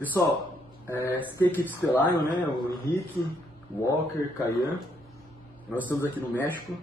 Pessoal, é, é a equipe Stellion, né? O Henrique, Walker, Caian. Nós estamos aqui no México.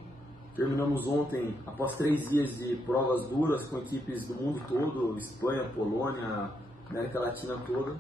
Terminamos ontem, após três dias de provas duras com equipes do mundo todo, Espanha, Polônia, América Latina toda.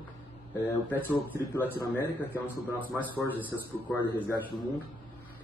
É, o Pet Rope Trip Latinoamérica, que é um dos campeonatos mais fortes de acesso por corda e resgate do mundo,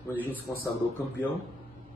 onde a gente se consagrou campeão.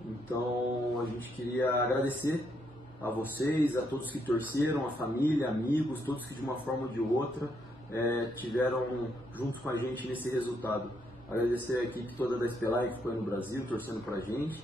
Então a gente queria agradecer a vocês, a todos que torceram, a família, amigos, todos que de uma forma ou de outra é, tiveram junto com a gente nesse resultado. Agradecer a equipe toda da Espelai que ficou no Brasil, torcendo pra gente.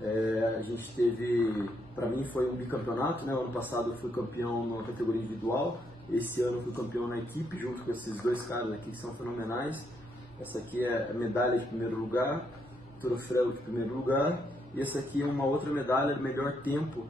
É, a gente teve, para mim foi um bicampeonato, né? Ano passado eu fui campeão na categoria individual, esse ano eu fui campeão na equipe, junto com esses dois caras aqui que são fenomenais. Essa aqui é a medalha de primeiro lugar, troféu de primeiro lugar, e essa aqui é uma outra medalha melhor tempo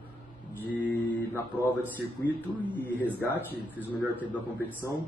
de, na prova de circuito e resgate, fiz o melhor tempo da competição.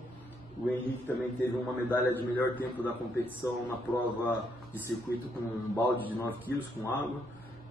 O Henrique também teve uma medalha de melhor tempo da competição na prova de circuito com um balde de 9 kg com água.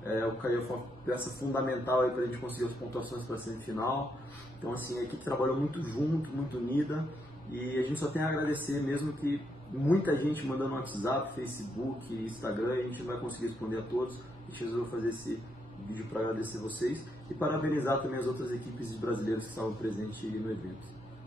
É, o Caio foi uma peça fundamental para a gente conseguir as pontuações para a semifinal. Então, assim, a equipe trabalhou muito junto, muito unida. E a gente só tem a agradecer, mesmo que muita gente mandando WhatsApp, Facebook, Instagram, a gente não vai conseguir responder a todos. A gente resolveu fazer esse vídeo para agradecer vocês e parabenizar também as outras equipes de brasileiros que estavam presentes no evento.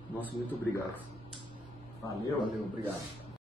Nosso muito obrigado. Valeu, valeu, obrigado.